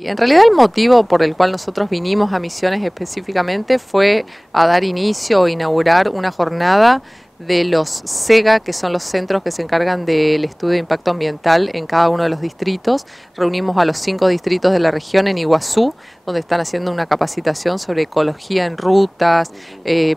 En realidad el motivo por el cual nosotros vinimos a Misiones específicamente fue a dar inicio o inaugurar una jornada de los SEGA, que son los centros que se encargan del estudio de impacto ambiental en cada uno de los distritos. Reunimos a los cinco distritos de la región en Iguazú, donde están haciendo una capacitación sobre ecología en rutas, eh,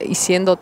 y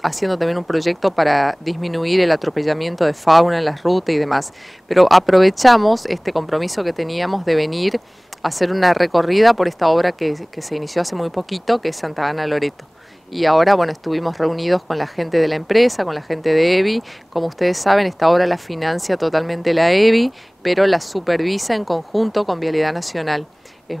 haciendo también un proyecto para disminuir el atropellamiento de fauna en las rutas y demás. Pero aprovechamos este compromiso que teníamos de venir hacer una recorrida por esta obra que, que se inició hace muy poquito, que es Santa Ana Loreto. Y ahora, bueno, estuvimos reunidos con la gente de la empresa, con la gente de EVI. Como ustedes saben, esta obra la financia totalmente la EVI, pero la supervisa en conjunto con Vialidad Nacional es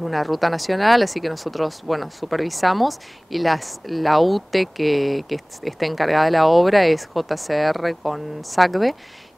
una ruta nacional, así que nosotros, bueno, supervisamos y la UTE que, está encargada de la obra es JCR con SACDE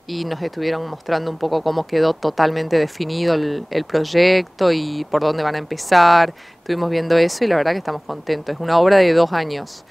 y nos estuvieron mostrando un poco cómo quedó totalmente definido el, proyecto y por dónde van a empezar. Estuvimos viendo eso y la verdad que estamos contentos. Es una obra de dos años.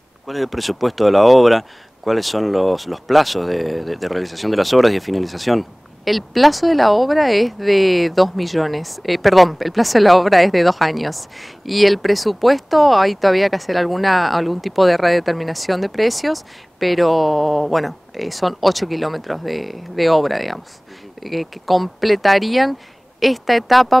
¿Cuál es el presupuesto de la obra? ¿Cuáles son los, los plazos de, de realización de las obras y de finalización? El plazo de la obra es de 2 millones, eh, perdón, el plazo de la obra es de dos años y el presupuesto hay todavía que hacer alguna, algún tipo de redeterminación de precios, pero bueno, eh, son 8 kilómetros de, obra, digamos, que, completarían esta etapa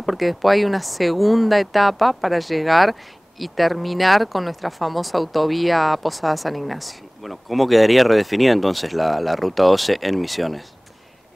porque después hay una segunda etapa para llegar y terminar con nuestra famosa autovía Posada San Ignacio. Bueno, ¿cómo quedaría redefinida entonces la, la Ruta 12 en Misiones?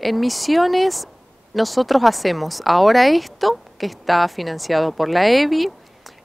En Misiones nosotros hacemos ahora esto, que está financiado por la EBI,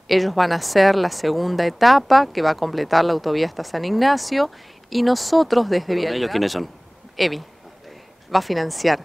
ellos van a hacer la segunda etapa, que va a completar la autovía hasta San Ignacio, y nosotros desde Vialidad... ¿Ellos quiénes son? EBI, va a financiar.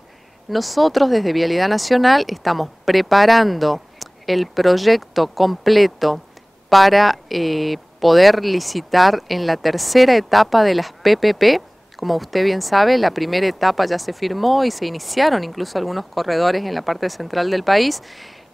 Nosotros desde Vialidad Nacional estamos preparando el proyecto completo para eh, poder licitar en la tercera etapa de las PPP, como usted bien sabe, la primera etapa ya se firmó y se iniciaron incluso algunos corredores en la parte central del país.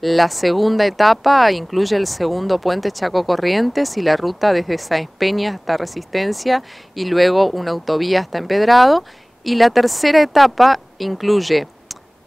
La segunda etapa incluye el segundo puente Chaco Corrientes y la ruta desde Sáenz Peña hasta Resistencia y luego una autovía hasta Empedrado. Y la tercera etapa incluye,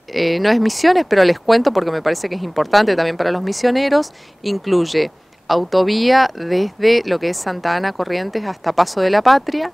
eh, no es misiones, pero les cuento porque me parece que es importante también para los misioneros, incluye autovía desde lo que es Santa Ana Corrientes hasta Paso de la Patria,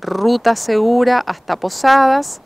ruta segura hasta Posadas,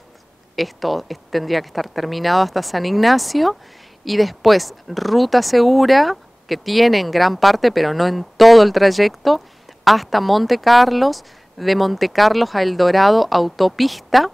esto tendría que estar terminado hasta San Ignacio, y después ruta segura, que tiene en gran parte, pero no en todo el trayecto, hasta Monte Carlos, de Monte Carlos a El Dorado autopista,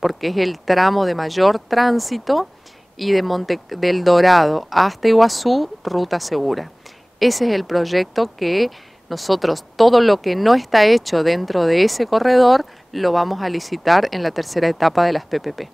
porque es el tramo de mayor tránsito, y de Monte, del Dorado hasta Iguazú, ruta segura. Ese es el proyecto que nosotros todo lo que no está hecho dentro de ese corredor lo vamos a licitar en la tercera etapa de las PPP.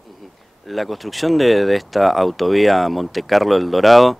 La construcción de, esta autovía Monte Carlo El Dorado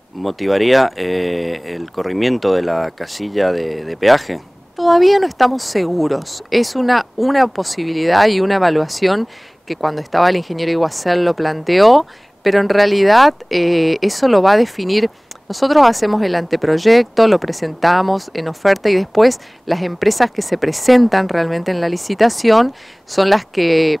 motivaría eh, el corrimiento de la casilla de, peaje. Todavía no estamos seguros. Es una, una posibilidad y una evaluación que cuando estaba el ingeniero Iguacel lo planteó, pero en realidad eh, eso lo va a definir nosotros hacemos el anteproyecto, lo presentamos en oferta y después las empresas que se presentan realmente en la licitación son las que,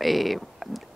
eh,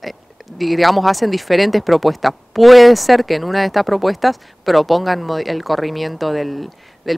eh, digamos, hacen diferentes propuestas. Puede ser que en una de estas propuestas propongan el corrimiento del,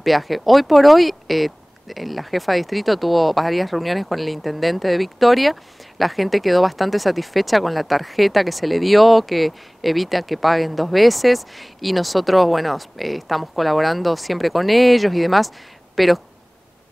peaje. Hoy por hoy, eh, la jefa de distrito tuvo varias reuniones con el intendente de Victoria, la gente quedó bastante satisfecha con la tarjeta que se le dio, que evita que paguen dos veces. Y nosotros, bueno, eh, estamos colaborando siempre con ellos y demás, pero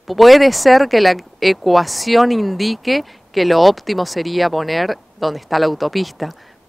puede ser que la ecuación indique que lo óptimo sería poner donde está la autopista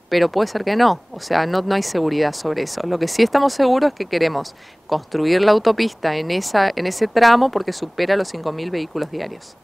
pero puede ser que no, o sea, no, no hay seguridad sobre eso. Lo que sí estamos seguros es que queremos construir la autopista en, esa, en ese tramo porque supera los 5.000 vehículos diarios.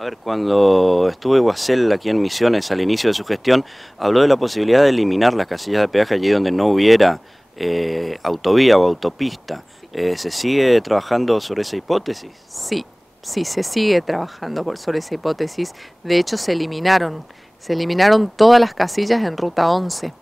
A ver, cuando estuvo Iguacel aquí en Misiones al inicio de su gestión, habló de la posibilidad de eliminar las casillas de peaje allí donde no hubiera eh, autovía o autopista. Eh, ¿Se sigue trabajando sobre esa hipótesis? Sí, sí, se sigue trabajando sobre esa hipótesis. De hecho, se eliminaron se eliminaron todas las casillas en Ruta 11.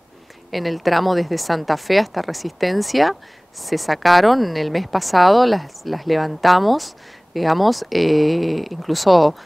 En el tramo desde Santa Fe hasta Resistencia se sacaron el mes pasado, las, levantamos, digamos, eh, incluso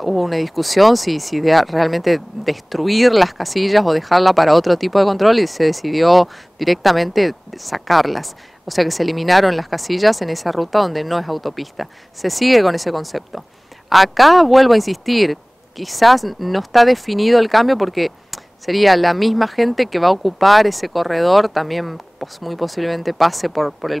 hubo una discusión si, si realmente destruir las casillas o dejarla para otro tipo de control y se decidió directamente sacarlas. O sea que se eliminaron las casillas en esa ruta donde no es autopista. Se sigue con ese concepto. Acá vuelvo a insistir, quizás no está definido el cambio porque sería la misma gente que va a ocupar ese corredor, también pues, muy posiblemente pase por, por el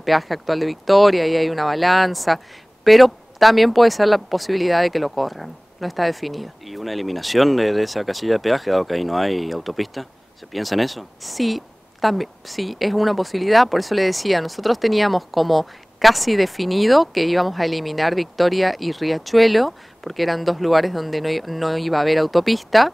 peaje actual de Victoria y hay una balanza, pero también puede ser la posibilidad de que lo corran, no está definido. ¿Y una eliminación de, esa casilla de peaje, dado que ahí no hay autopista? ¿Se piensa en eso? Sí, también, sí, es una posibilidad, por eso le decía, nosotros teníamos como casi definido que íbamos a eliminar Victoria y Riachuelo, porque eran dos lugares donde no, no iba a haber autopista.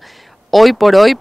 Hoy por hoy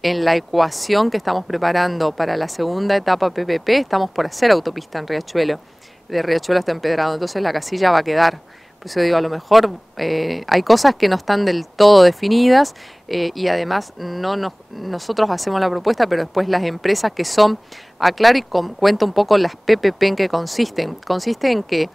en la ecuación que estamos preparando para la segunda etapa PPP, estamos por hacer autopista en Riachuelo, de Riachuelo hasta Empedrado, entonces la casilla va a quedar. Por eso digo, a lo mejor eh, hay cosas que no están del todo definidas eh, y además no nosotros hacemos la propuesta, pero después las empresas que son, aclaro y cuento un poco las PPP en qué consisten. Consiste en que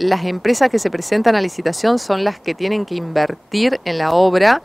las empresas que se presentan a licitación son las que tienen que invertir en la obra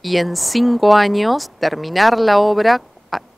y en cinco años terminar la obra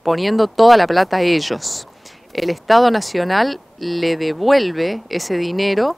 poniendo toda la plata a ellos. El Estado Nacional le devuelve ese dinero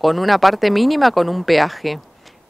con una parte mínima con un peaje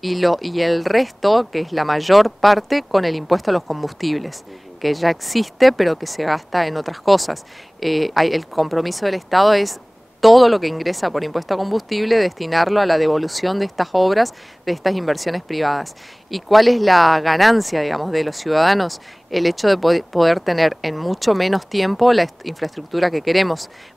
y, el resto, que es la mayor parte, con el impuesto a los combustibles, que ya existe pero que se gasta en otras cosas. Eh, el compromiso del Estado es todo lo que ingresa por impuesto a combustible, destinarlo a la devolución de estas obras, de estas inversiones privadas. ¿Y cuál es la ganancia, digamos, de los ciudadanos? El hecho de poder tener en mucho menos tiempo la infraestructura que queremos,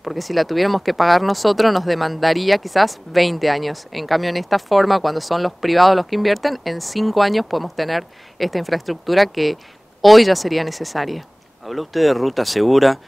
porque si la tuviéramos que pagar nosotros nos demandaría quizás 20 años. En cambio, en esta forma, cuando son los privados los que invierten, en 5 años podemos tener esta infraestructura que hoy ya sería necesaria. Habló usted de ruta segura,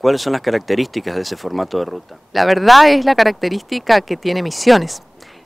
¿Cuáles son las características de ese formato de ruta? La verdad es la característica que tiene Misiones.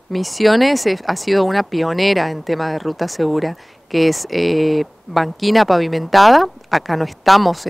Misiones ha sido una pionera en tema de ruta segura, que es eh, banquina pavimentada. Acá no estamos,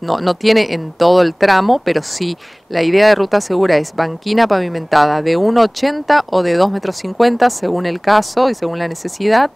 no, tiene en todo el tramo, pero sí la idea de ruta segura es banquina pavimentada de 1,80 o de 2,50 metros según el caso y según la necesidad,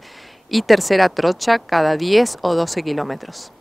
y tercera trocha cada 10 o 12 kilómetros.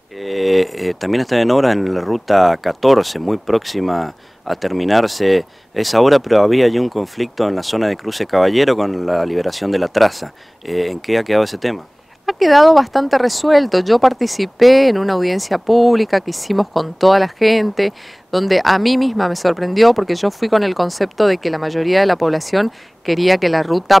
Eh, eh, también está en obra en la ruta 14, muy próxima a terminarse esa obra, pero había allí un conflicto en la zona de Cruce Caballero con la liberación de la traza. Eh, ¿En qué ha quedado ese tema? Ha quedado bastante resuelto. Yo participé en una audiencia pública que hicimos con toda la gente, donde a mí misma me sorprendió porque yo fui con el concepto de que la mayoría de la población quería que la ruta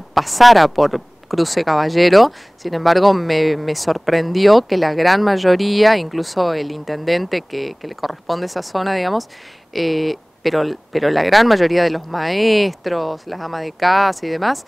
pasara por, Cruce Caballero. Sin embargo, me, sorprendió que la gran mayoría, incluso el intendente que, le corresponde esa zona, digamos, eh, pero, pero la gran mayoría de los maestros, las amas de casa y demás,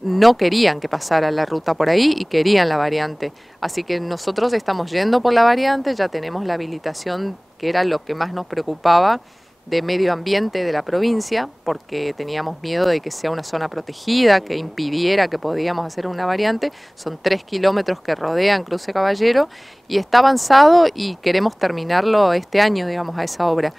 no querían que pasara la ruta por ahí y querían la variante. Así que nosotros estamos yendo por la variante, ya tenemos la habilitación, que era lo que más nos preocupaba, de medio ambiente de la provincia, porque teníamos miedo de que sea una zona protegida, que impidiera que podíamos hacer una variante. Son tres kilómetros que rodean Cruce Caballero y está avanzado y queremos terminarlo este año, digamos, a esa obra.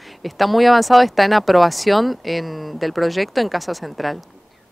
Está muy avanzado, está en aprobación del proyecto en Casa Central.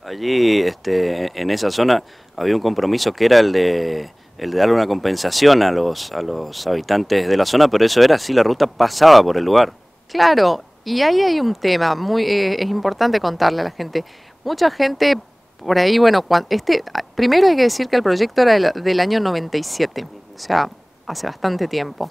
Allí, este, en esa zona, había un compromiso que era el de el de darle una compensación a los, a los habitantes de la zona, pero eso era si la ruta pasaba por el lugar. Claro, y ahí hay un tema, muy eh, es importante contarle a la gente. Mucha gente por ahí, bueno, este, primero hay que decir que el proyecto era del, año 97, o sea, hace bastante tiempo.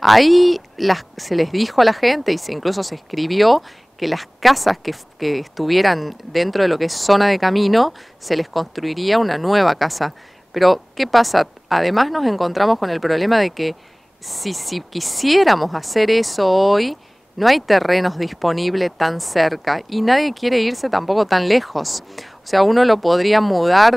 Ahí las, se les dijo a la gente, y se, incluso se escribió, que las casas que, que, estuvieran dentro de lo que es zona de camino, se les construiría una nueva casa. Pero, ¿qué pasa? Además nos encontramos con el problema de que si, si quisiéramos hacer eso hoy, no hay terrenos disponibles tan cerca y nadie quiere irse tampoco tan lejos. O sea, uno lo podría mudar,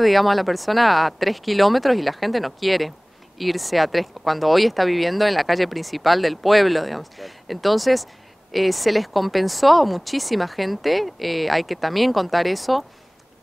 digamos, a la persona a tres kilómetros y la gente no quiere irse a tres, cuando hoy está viviendo en la calle principal del pueblo, digamos. Entonces, eh, se les compensó a muchísima gente, eh, hay que también contar eso.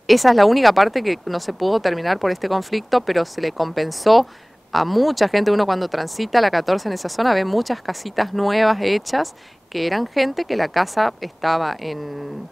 Esa es la única parte que no se pudo terminar por este conflicto, pero se le compensó a mucha gente, uno cuando transita la 14 en esa zona ve muchas casitas nuevas hechas que eran gente que la casa estaba en,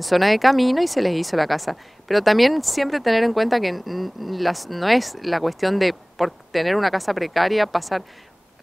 zona de camino y se les hizo la casa. Pero también siempre tener en cuenta que no es la cuestión de por tener una casa precaria pasar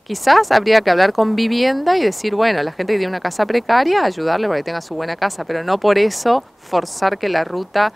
Quizás habría que hablar con vivienda y decir, bueno, la gente que tiene una casa precaria, ayudarle para que tenga su buena casa, pero no por eso forzar que la ruta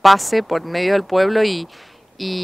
pase por medio del pueblo y,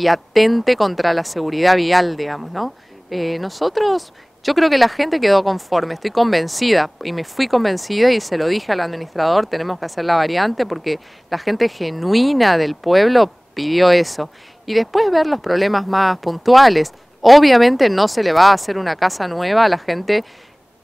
atente contra la seguridad vial, digamos, ¿no? Eh, nosotros, yo creo que la gente quedó conforme, estoy convencida y me fui convencida y se lo dije al administrador, tenemos que hacer la variante porque la gente genuina del pueblo pidió eso. Y después ver los problemas más puntuales. Obviamente no se le va a hacer una casa nueva a la gente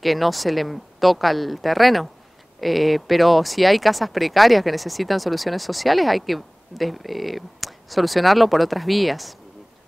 que no se le toca el terreno, eh, pero si hay casas precarias que necesitan soluciones sociales hay que eh, solucionarlo por otras vías.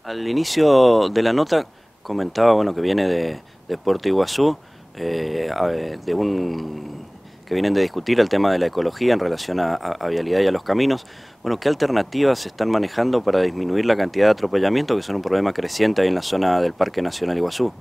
Al inicio de la nota comentaba bueno que viene de, Puerto Iguazú, eh, de un que vienen de discutir el tema de la ecología en relación a, vialidad y a los caminos. Bueno, ¿qué alternativas se están manejando para disminuir la cantidad de atropellamiento, que son un problema creciente ahí en la zona del Parque Nacional Iguazú?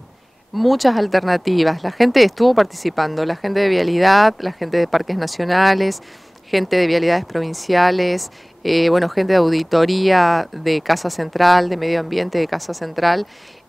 Muchas alternativas. La gente estuvo participando, la gente de vialidad, la gente de parques nacionales, gente de vialidades provinciales, eh, bueno, gente de auditoría de Casa Central, de Medio Ambiente de Casa Central.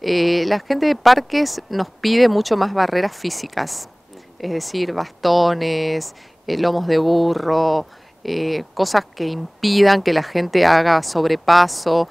Eh, la gente de parques nos pide mucho más barreras físicas es decir, bastones, eh, lomos de burro, eh, cosas que impidan que la gente haga sobrepaso,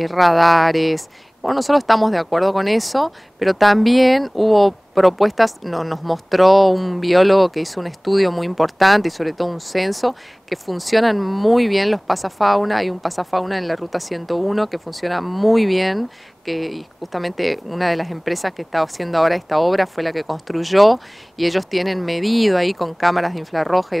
radares. Bueno, nosotros estamos de acuerdo con eso, pero también hubo propuestas, nos mostró un biólogo que hizo un estudio muy importante y sobre todo un censo, que funcionan muy bien los pasafauna. Hay un pasafauna en la ruta 101 que funciona muy bien, que justamente una de las empresas que está haciendo ahora esta obra fue la que construyó y ellos tienen medido ahí con cámaras de infrarroja y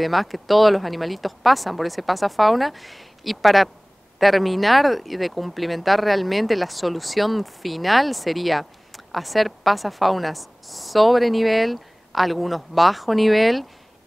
demás que todos los animalitos pasan por ese pasafauna y para terminar de cumplimentar realmente la solución final sería hacer pasafaunas sobre nivel, algunos bajo nivel,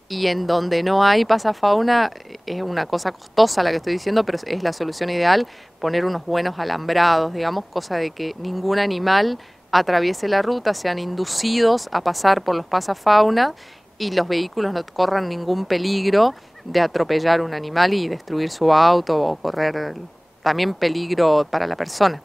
y en donde no hay pasafauna es una cosa costosa la que estoy diciendo, pero es la solución ideal poner unos buenos alambrados, digamos, cosa de que ningún animal atraviese la ruta, sean inducidos a pasar por los pasafauna y los vehículos no corran ningún peligro de atropellar un animal y destruir su auto o correr también peligro para la persona.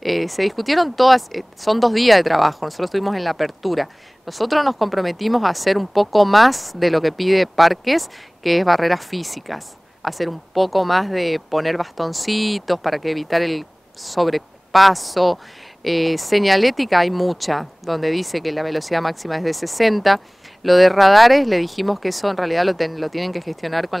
Eh, se discutieron todas, eh, son dos días de trabajo, nosotros estuvimos en la apertura. Nosotros nos comprometimos a hacer un poco más de lo que pide Parques, que es barreras físicas, hacer un poco más de poner bastoncitos para que evitar el sobrepaso. Eh, señalética hay mucha, donde dice que la velocidad máxima es de 60. Lo de radares, le dijimos que eso en realidad lo, lo tienen que gestionar con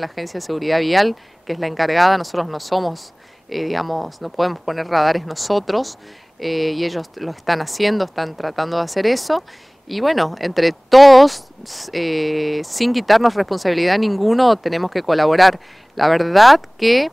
la Agencia de Seguridad Vial, que es la encargada, nosotros no somos eh, digamos, no podemos poner radares nosotros eh, y ellos lo están haciendo, están tratando de hacer eso. Y bueno, entre todos, eh, sin quitarnos responsabilidad ninguno, tenemos que colaborar. La verdad que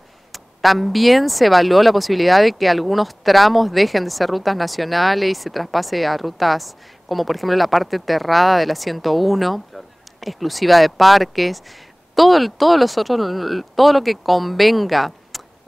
también se evaluó la posibilidad de que algunos tramos dejen de ser rutas nacionales y se traspase a rutas como por ejemplo la parte terrada de la 101, exclusiva de parques. Todo, todo, los otros, todo lo que convenga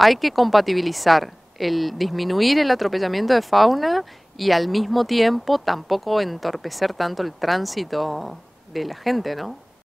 hay que compatibilizar el disminuir el atropellamiento de fauna y al mismo tiempo tampoco entorpecer tanto el tránsito de la gente, ¿no?